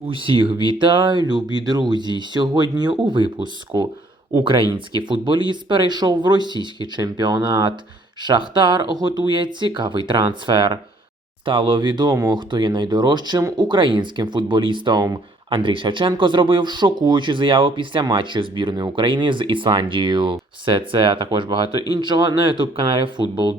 Усіх вітаю, любі друзі! Сьогодні у випуску український футболіст перейшов в російський чемпіонат. Шахтар готує цікавий трансфер. Стало відомо, хто є найдорожчим українським футболістом. Андрій Шевченко зробив шокуючу заяву після матчу збірної України з Ісландією. Все це, а також багато іншого на youtube каналі Football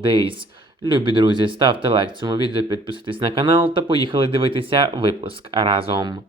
Days. Любі друзі, ставте лайк цьому відео, підписуйтесь на канал та поїхали дивитися випуск разом.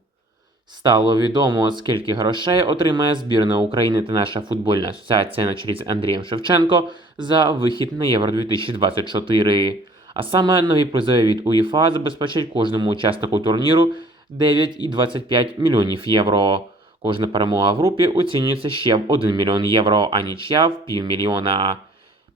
Стало відомо, скільки грошей отримає збірна України та наша футбольна асоціація на чолі з Андрієм Шевченко за вихід на Євро 2024. А саме нові призові від УЄФА забезпечать кожному учаснику турніру 9,25 мільйонів євро. Кожна перемога в групі оцінюється ще в 1 мільйон євро, а нічия в півмільйона.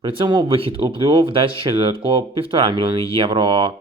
При цьому вихід у плей-офф дасть ще додатково 1,5 мільйони євро.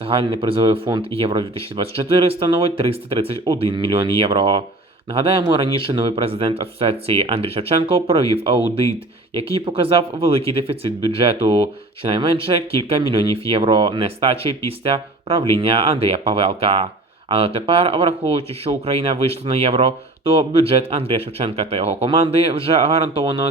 Загальний призовий фонд Євро 2024 становить 331 мільйон євро. Нагадаємо, раніше новий президент асоціації Андрій Шевченко провів аудит, який показав великий дефіцит бюджету, щонайменше кілька мільйонів євро нестачі після правління Андрія Павелка. Але тепер, враховуючи, що Україна вийшла на євро, то бюджет Андрія Шевченка та його команди вже гарантовано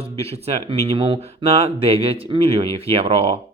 збільшиться мінімум на 9 мільйонів євро.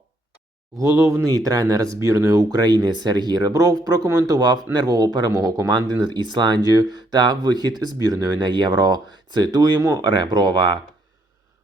Головний тренер збірної України Сергій Ребров прокоментував нервову перемогу команди над Ісландією та вихід збірної на євро. Цитуємо Реброва.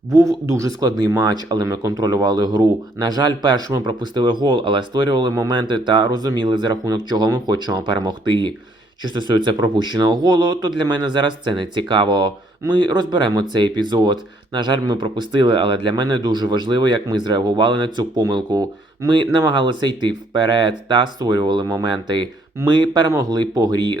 Був дуже складний матч, але ми контролювали гру. На жаль, першими пропустили гол, але створювали моменти та розуміли, за рахунок чого ми хочемо перемогти. Що стосується пропущеного голу, то для мене зараз це не цікаво. Ми розберемо цей епізод. На жаль, ми пропустили, але для мене дуже важливо, як ми зреагували на цю помилку. Ми намагалися йти вперед та створювали моменти. Ми перемогли по грі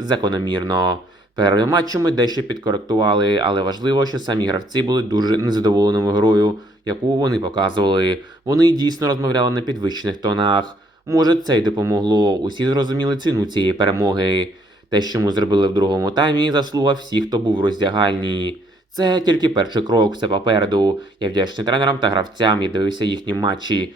закономірно. Перший матчу ми дещо підкоректували, але важливо, що самі гравці були дуже незадоволеними грою, яку вони показували. Вони дійсно розмовляли на підвищених тонах. Може, це й допомогло. Усі зрозуміли ціну цієї перемоги. Те, що ми зробили в другому таймі, заслуга всіх, хто був в. Це тільки перший крок, все попереду. Я вдячний тренерам та гравцям, я дивився їхні матчі.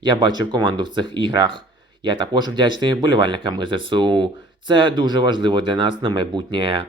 Я бачив команду в цих іграх. Я також вдячний болівальникам ЗСУ. Це дуже важливо для нас на майбутнє.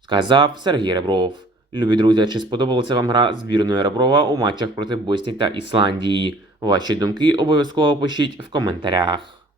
Сказав Сергій Ребров. Любі друзі, чи сподобалася вам гра збірної Реброва у матчах проти Боснії та Ісландії? Ваші думки обов'язково пишіть в коментарях.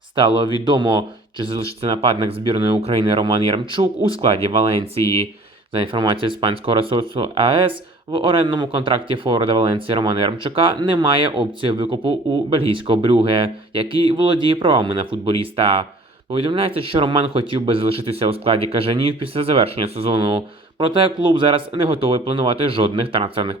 Стало відомо, чи залишиться нападник збірної України Роман Єремчук у складі Валенції. За інформацією іспанського ресурсу АЕС, в орендному контракті Флорида Валенції Романа Єремчука немає опції викупу у бельгійського Брюге, який володіє правами на футболіста. Повідомляється, що Роман хотів би залишитися у складі кажанів після завершення сезону, проте клуб зараз не готовий планувати жодних трансферних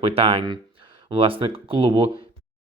питань. Власник клубу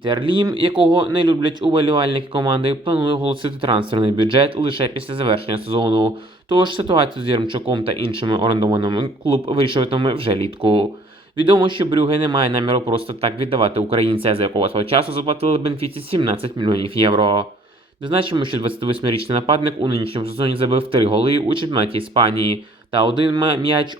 Пітер Лім, якого не люблять уболівальники команди, планує оголосити трансферний бюджет лише після завершення сезону. Тож ситуацію з Єремчуком та іншими орендованими клуб вирішуватиме вже літку. Відомо, що Брюге не має наміру просто так віддавати українця, за якого свого часу заплатили Бенфіці 17 мільйонів євро. Зазначимо, що 28-річний нападник у нинішньому сезоні забив 3 голи у чемпіонаті Іспанії та один м'яч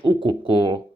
у Кубку.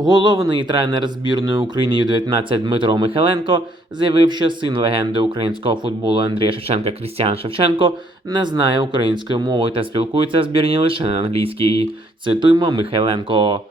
Головний тренер збірної України Ю-19 Дмитро Михайленко заявив, що син легенди українського футболу Андрія Шевченка Крістіан Шевченко не знає української мови та спілкується збірні лише на англійській. Цитуємо Михайленко.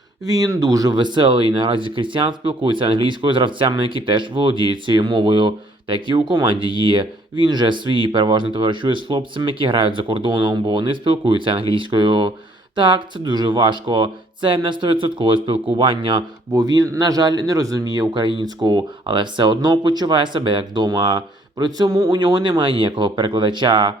Він дуже веселий. Наразі Крістіан спілкується англійською з гравцями, які теж володіють цією мовою. Такі у команді є. Він же свій переважно товаришує з хлопцями, які грають за кордоном, бо вони спілкуються англійською. Так, це дуже важко. Це не 100% спілкування, бо він, на жаль, не розуміє українську, але все одно почуває себе як вдома. При цьому у нього немає ніякого перекладача,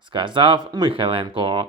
сказав Михайленко.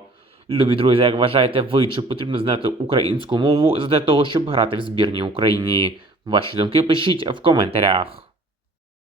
Любі друзі, як вважаєте, ви чи потрібно знати українську мову для того, щоб грати в збірній Україні? Ваші думки пишіть в коментарях.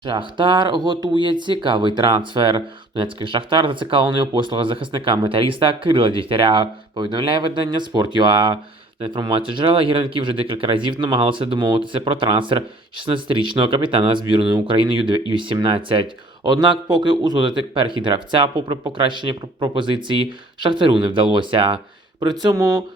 Шахтар готує цікавий трансфер. Донецький Шахтар зацікавлений у послугах захисника металіста Кирила Дігтяря, повідомляє видання Sport.ua. За інформацією джерела, гірники вже декілька разів намагалися домовитися про трансфер 16-річного капітана збірної України Ю-17. Однак, поки узгодити перехід гравця, попри покращення пропозиції, Шахтарю не вдалося. При цьому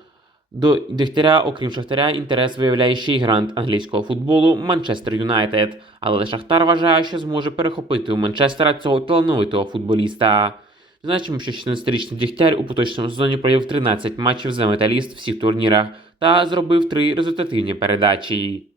до Дегтяря, окрім Шахтаря, інтерес виявляє ще й грант англійського футболу Манчестер Юнайтед. Але Шахтар вважає, що зможе перехопити у Манчестера цього талановитого футболіста. Значимо, що 16-річний Дігтяр у поточному сезоні провів 13 матчів за металіст в всіх турнірах та зробив три результативні передачі.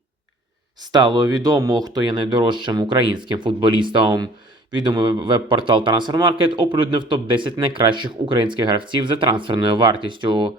Стало відомо, хто є найдорожчим українським футболістом. Відомий веб-портал Transfermarkt оприлюднив топ-10 найкращих українських гравців за трансферною вартістю.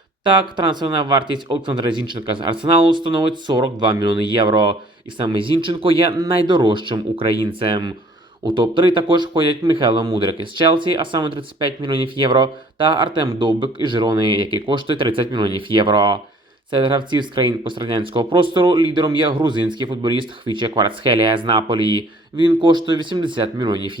Так, трансферна вартість Олександра Зінченка з Арсеналу становить 42 мільйони євро, і саме Зінченко є найдорожчим українцем. У топ-3 також входять Михайло Мудрик із Челсі, а саме 35 мільйонів євро, та Артем Довбик із Жирони, який коштує 30 мільйонів євро. Серед гравців з країн пострадянського простору лідером є грузинський футболіст Хвіче Кварцхелія з Наполі. Він коштує 80 мільйонів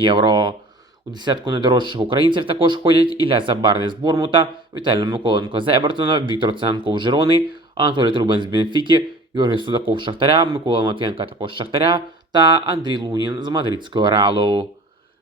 євро. У десятку найдорожчих українців також входять Ілля Забарний з Бормута, Віталій Миколенко з Ебертона, Віктор Ценков з Жирони, Анатолій Трубен з Бенфіки, Георгій Судаков з Шахтаря, Микола Матвієнка також з Шахтаря та Андрій Лунін з Мадридського Реалу.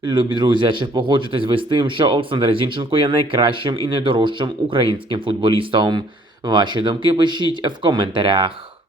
Любі друзі, чи погоджуєтесь ви з тим, що Олександр Зінченко є найкращим і найдорожчим українським футболістом? Ваші думки пишіть в коментарях.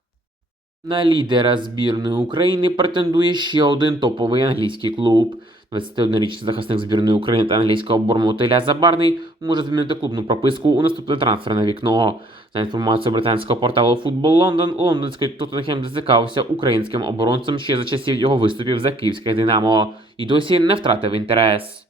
На лідера збірної України претендує ще один топовий англійський клуб. 21-річний захисник збірної України та англійського Бормута Ілля Забарний може змінити клубну прописку у наступне трансферне вікно. За інформацією британського порталу Football London, лондонський Тоттенхем зацікавився українським оборонцем ще за часів його виступів за київське Динамо і досі не втратив інтерес.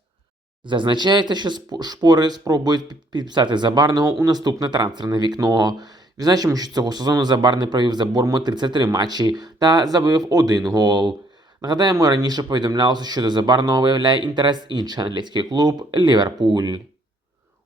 Зазначається, що шпори спробують підписати Забарного у наступне трансферне вікно. Відзначимо, що цього сезону Забарний провів за Борму 33 матчі та забив один гол. Нагадаємо, раніше повідомлялося, що до Забарного виявляє інтерес інший англійський клуб Ліверпуль.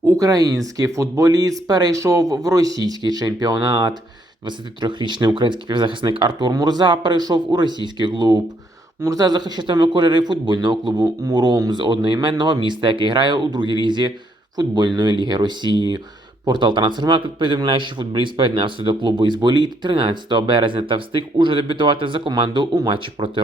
Український футболіст перейшов в російський чемпіонат. 23-річний український півзахисник Артур Мурза перейшов у російський клуб. Мурза захищатиме кольори футбольного клубу Муром з одноіменного міста, який грає у другій лізі футбольної ліги Росії. Портал Transfermarkt повідомляє, що футболіст поєднався до клубу із Боліт 13 березня та встиг уже дебютувати за команду у матчі проти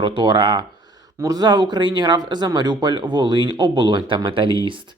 Ротора. Мурза в Україні грав за Маріуполь, Волинь, Оболонь та Металіст.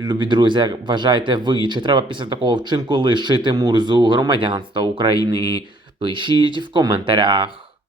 Любі друзі, вважаєте ви, чи треба після такого вчинку лишити Мурзу громадянства України? Пишіть в коментарях.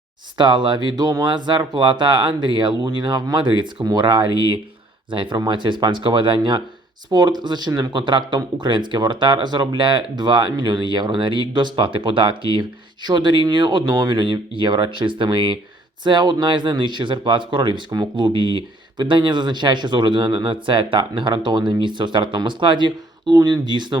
Стала відома зарплата Андрія Луніна в мадридському ралі. За інформацією іспанського видання Спорт за чинним контрактом український вратар заробляє 2 мільйони євро на рік до сплати податків, що дорівнює 1 мільйонів євро чистими. Це одна із найнижчих зарплат в королівському клубі. Видання зазначає, що з огляду на це та негарантоване місце у стартовому складі Лунін дійсно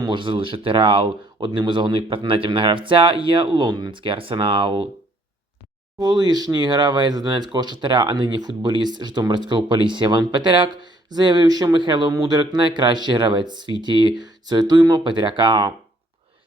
може залишити реал. Одним із головних претендентів на гравця є лондонський арсенал. Колишній гравець Донецького шатаря, а нині футболіст Житомирського полісся Іван Петряк заявив, що Михайло Мудрик найкращий гравець в світі. Цитуємо Петряка.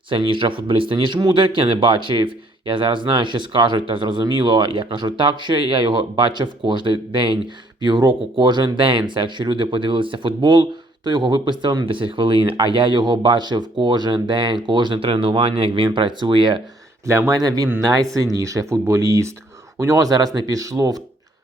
Сильнішого футболіста, ніж Мудрик, я не бачив. Я зараз знаю, що скажуть, та зрозуміло. Я кажу так, що я його бачив кожен день, півроку кожен день. Це якщо люди подивилися футбол, то його випустили на 10 хвилин. А я його бачив кожен день, кожне тренування, як він працює. Для мене він найсильніший футболіст. У нього зараз не пішло в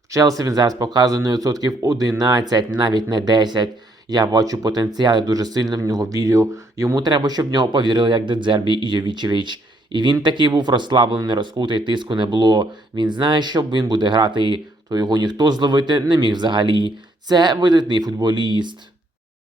Челсі. Він зараз показує на відсотків 11, навіть не 10. Я бачу потенціал, я дуже сильно в нього вірю. Йому треба, щоб в нього повірили, як Дедзербі і Йовічевич. І він такий був розслаблений, розкутий, тиску не було. Він знає, що він буде грати, то його ніхто зловити не міг взагалі. Це видатний футболіст.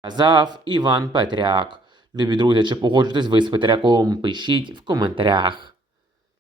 Казав Іван Петряк. Любі друзі, чи погоджуєтесь ви з Петряком? Пишіть в коментарях.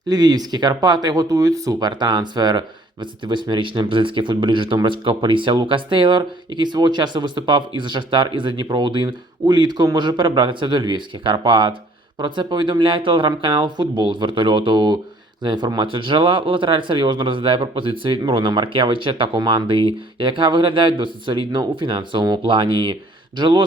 Львівські Карпати готують супертрансфер. 28-річний бразильський футболіст Житомирського полісся Лукас Тейлор, який свого часу виступав і за Шахтар, і за Дніпро 1 улітку може перебратися до Львівських Карпат. Про це повідомляє телеграм-канал Футбол з вертольоту. За інформацією джерела, латераль серйозно розглядає пропозицію від Мирона Маркевича та команди, яка виглядає досить солідно у фінансовому плані. Джерело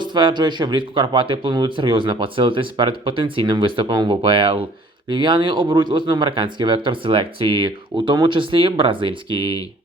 стверджує, що влітку Карпати планують серйозно поцілитись перед потенційним виступом в ОПЛ. Львів'яни оберуть латиноамериканський вектор селекції, у тому числі бразильський.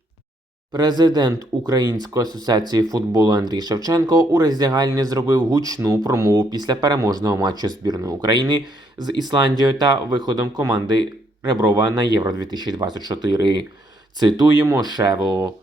Президент Української асоціації футболу Андрій Шевченко у роздягальні зробив гучну промову після переможного матчу збірної України з Ісландією та виходом команди Реброва на Євро 2024. Цитуємо Шево.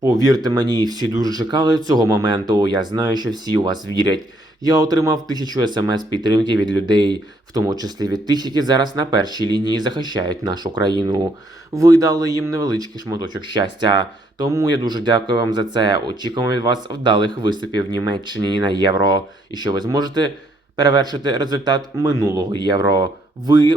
Повірте мені, всі дуже чекали цього моменту. Я знаю, що всі у вас вірять. Я отримав тисячу смс підтримки від людей, в тому числі від тих, які зараз на першій лінії захищають нашу країну. Ви дали їм невеличкий шматочок щастя. Тому я дуже дякую вам за це. Очікуємо від вас вдалих виступів в Німеччині на євро, і що ви зможете перевершити результат минулого євро. Ви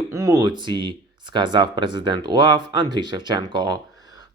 молодці, сказав президент УАФ Андрій Шевченко.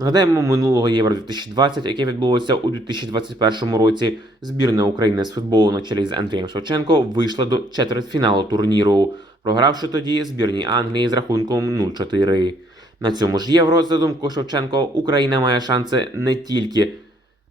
Нагадаємо, минулого Євро 2020, яке відбулося у 2021 році, збірна України з футболу на чолі з Андрієм Шевченко вийшла до четвертьфіналу турніру, програвши тоді збірній Англії з рахунком 0-4. На цьому ж євро, за думкою Шевченко, Україна має шанси не тільки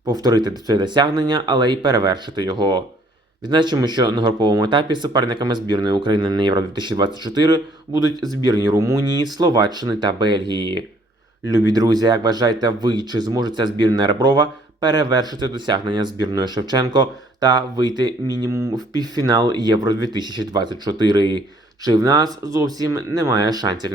повторити це досягнення, але й перевершити його. Відзначимо, що на груповому етапі суперниками збірної України на Євро 2024 будуть збірні Румунії, Словаччини та Бельгії. Любі друзі, як вважаєте ви, чи зможе ця збірна Реброва перевершити досягнення збірної Шевченко та вийти мінімум в півфінал Євро 2024? Чи в нас зовсім немає шансів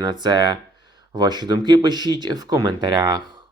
на це? Ваші думки пишіть в коментарях.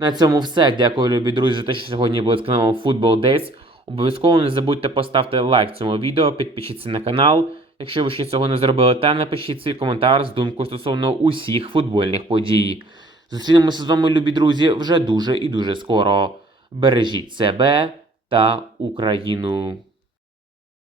На цьому все. Дякую, любі друзі, те, що сьогодні були з каналом Football Days. Обов'язково не забудьте поставити лайк цьому відео, підпишіться на канал, якщо ви ще цього не зробили, та напишіть свій коментар з думкою стосовно усіх футбольних подій. Зустрінемося з вами, любі друзі, вже дуже і дуже скоро. Бережіть себе та Україну.